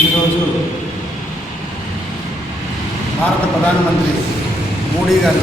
ఈరోజు భారత ప్రధానమంత్రి మోడీ గారు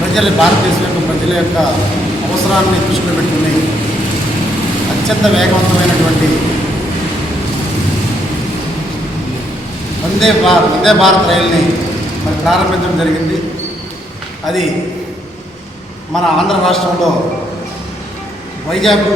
ప్రజల భారతదేశం యొక్క ప్రజల యొక్క అవసరాన్ని దృష్టిలో పెట్టుకుని అత్యంత వేగవంతమైనటువంటి వందే భారత్ వందే భారత్ రైల్ని మరి ప్రారంభించడం జరిగింది. అది మన ఆంధ్ర రాష్ట్రంలో వైజాగ్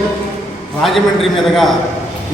రాజమండ్రి మీదుగా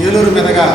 ఏలూరు మీదుగా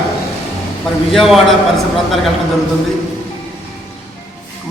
మరి విజయవాడ పరిసర ప్రాంతాలకు వెళ్ళడం జరుగుతుంది.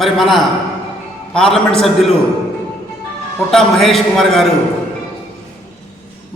మరి మన పార్లమెంట్ సభ్యులు పుట్టా మహేష్ కుమార్ గారు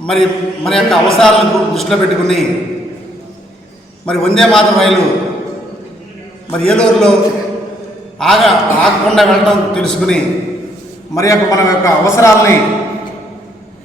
మరి మన యొక్క అవసరాలను దృష్టిలో పెట్టుకుని మరి వందే మాతం రైలు మరి ఏలూరులో ఆగ ఆగకుండా వెళ్ళడం తెలుసుకుని మరి యొక్క మన యొక్క అవసరాలని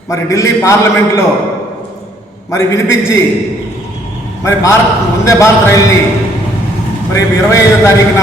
మరి ఢిల్లీ పార్లమెంట్లో మరి వినిపించి మరి భారత్ వందే భారత్ రైల్ని మరి ఇరవై ఐదో తారీఖున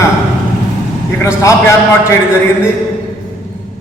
ఇక్కడ స్టాప్ ఏర్పాటు చేయడం జరిగింది.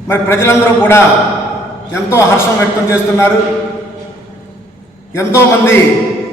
మరి ప్రజలందరూ కూడా ఎంతో హర్షం వ్యక్తం చేస్తున్నారు. ఎంతోమంది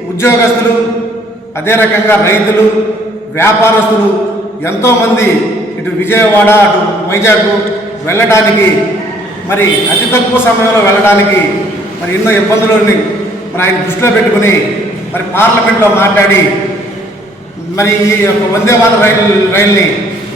ఉద్యోగస్తులు అదే రకంగా రైతులు వ్యాపారస్తులు ఎంతోమంది ఇటు విజయవాడ అటు వైజాగ్ వెళ్ళడానికి మరి అతి తక్కువ సమయంలో వెళ్ళడానికి మరి ఎన్నో ఇబ్బందులని మరి ఆయన దృష్టిలో పెట్టుకుని మరి పార్లమెంట్లో మాట్లాడి మరి ఈ యొక్క వందే భారత్ రైలు రైల్ని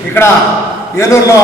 ఇక్కడ ఏలూరులో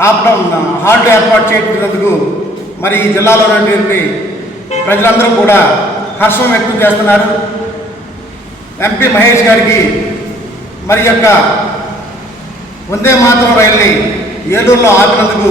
ఆపడం హాల్ట్ ఏర్పాటు చేయించినందుకు మరి ఈ జిల్లాలో ఉన్నటువంటి ప్రజలందరూ కూడా హర్షం వ్యక్తం చేస్తున్నారు. ఎంపీ మహేష్ గారికి మరి యొక్క వందే మాతరం రైల్ని ఏలూరులో ఆపినందుకు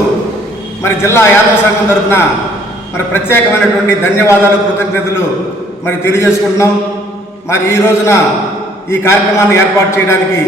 మరి జిల్లా యాదవ సంఘం తరఫున మరి ప్రత్యేకమైనటువంటి ధన్యవాదాలు కృతజ్ఞతలు మరి తెలియజేసుకుంటున్నాం. మరి ఈ రోజున ఈ కార్యక్రమాన్ని ఏర్పాటు చేయడానికి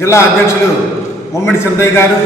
జిల్లా అధ్యక్షులు ముమ్మిడి సింధయ్య గారు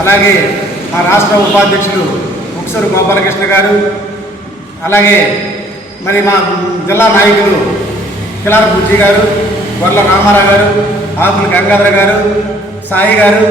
అలాగే మా రాష్ట్ర ఉపాధ్యక్షులు ముక్సరు గోపాలకృష్ణ గారు అలాగే మరి మా జిల్లా నాయకులు కిలార బుజ్జి గారు గొర్ల రామారావు గారు ఆకుల గంగాధర గారు సాయి గారు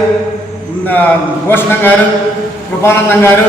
భూషణం గారు కృపానందం గారు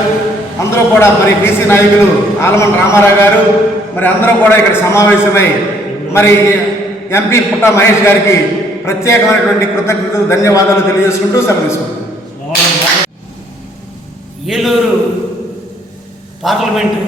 అందరూ కూడా మరి బీసీ నాయకులు ఆలమన్ రామారావు గారు మరి అందరూ కూడా ఇక్కడ సమావేశమై మరి ఎంపీ పుట్ట మహేష్ గారికి ప్రత్యేకమైనటువంటి కృతజ్ఞతలు ధన్యవాదాలు తెలియజేసుకుంటూ సెలవు ఏలూరు పార్లమెంటు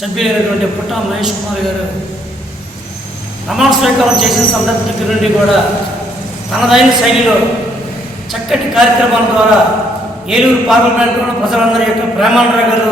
సభ్యులైనటువంటి పుట్ట మహేష్ కుమార్ గారు ప్రమాణ స్వీకారం చేసిన సందర్భ దగ్గర నుండి కూడా తనదైన శైలిలో చక్కటి కార్యక్రమాల ద్వారా ఏలూరు పార్లమెంట్లో ప్రజలందరి యొక్క ప్రేమానురాగాలు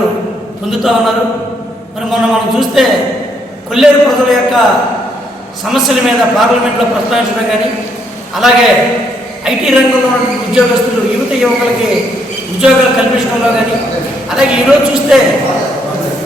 పొందుతూ ఉన్నారు. మరి మొన్న మనం చూస్తే కొల్లేరు ప్రజల యొక్క సమస్యల మీద పార్లమెంట్లో ప్రస్తావించడం కానీ అలాగే ఐటీ రంగంలో ఉద్యోగస్తులు యువత యువకులకి ఉద్యోగాలు కల్పించడంలో కానీ అలాగే ఈరోజు చూస్తే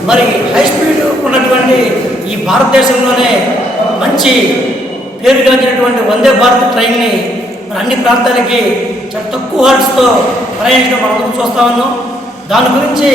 మరి హై స్పీడ్ ఉన్నటువంటి ఈ భారతదేశంలోనే మంచి పేరుగాంచినటువంటి వందే భారత్ ట్రైన్ని మరి అన్ని ప్రాంతాలకి చాలా తక్కువ హార్ట్స్తో ప్రయాణించడం మనం అందరం చూస్తా ఉన్నాం. దాని గురించి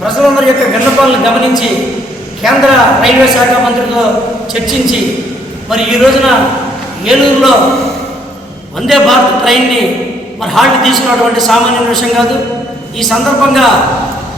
ప్రజలందరి యొక్క విన్నపాలను గమనించి కేంద్ర రైల్వే శాఖ మంత్రితో చర్చించి మరి ఈ రోజున ఏలూరులో వందే భారత్ ట్రైన్ని మరి హాల్ట్ తీసుకున్నటువంటి సామాన్య విషయం కాదు. ఈ సందర్భంగా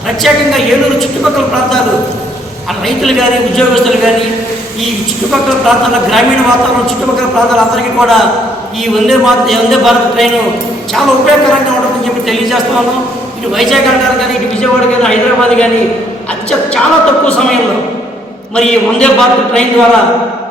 ప్రత్యేకంగా ఏలూరు చుట్టుపక్కల ప్రాంతాలు ఆ రైతులు కానీ ఉద్యోగస్తులు కానీ ఈ చుట్టుపక్కల ప్రాంతాల గ్రామీణ వాతావరణం చుట్టుపక్కల ప్రాంతాలందరికీ కూడా ఈ వందే భారత్ వందే భారత్ ట్రైన్ చాలా ఉపయోగకరంగా ఉంటుందని చెప్పి తెలియజేస్తా ఉన్నాం. ఇటు వైజాగ్ అంటారు కానీ ఇటు విజయవాడ కానీ హైదరాబాద్ కానీ అత్య చాలా తక్కువ సమయంలో మరి ఈ వందే భారత్ ట్రైన్ ద్వారా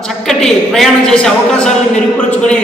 చక్కటి ప్రయాణం చేసే అవకాశాలను మెరుగుపరుచుకుని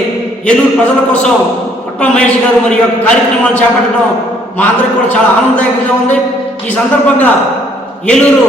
ఏలూరు ప్రజల కోసం పట్టణ మహేష్ గారు మరి యొక్క కార్యక్రమాన్ని చేపట్టడం మా అందరికి కూడా చాలా ఆనందదాయకంగా ఉంది. ఈ సందర్భంగా ఏలూరు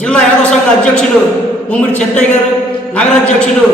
జిల్లా యాదవ సంఘ అధ్యక్షులు ముమ్మిడి చెత్తయ్య గారు నగరాధ్యక్షులు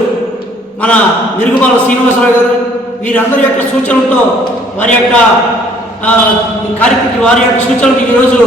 మన నిరుగుమాల శ్రీనివాసరావు గారు వీరందరి యొక్క సూచనలతో వారి యొక్క కార్యక్రమ వారి యొక్క సూచనలకు ఈరోజు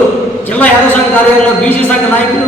జిల్లా యాదవ సంఘ కార్యాలయంలో బీసీ సంఘ నాయకులు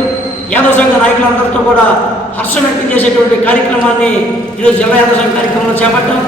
యాదవ సంఘ నాయకులందరితో కూడా హర్షం వ్యక్తం చేసేటువంటి కార్యక్రమాన్ని ఈరోజు జిల్లా యాదవ సంఘ కార్యక్రమంలో చేపట్టాం.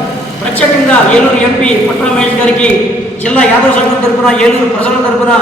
ప్రత్యేకంగా ఏలూరు ఎంపీ పట్ల మహేష్ గారికి జిల్లా యాదవ సంఘం తరపున ఏలూరు ప్రజల తరపున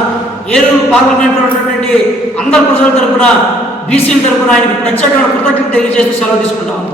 ఏలూరు పార్లమెంట్లో ఉన్నటువంటి అందరు ప్రజల తరపున బీసీల తరపున ఆయనకి ప్రత్యేకమైన కృతజ్ఞత తెలియజేస్తూ సెలవు తీసుకుంటాం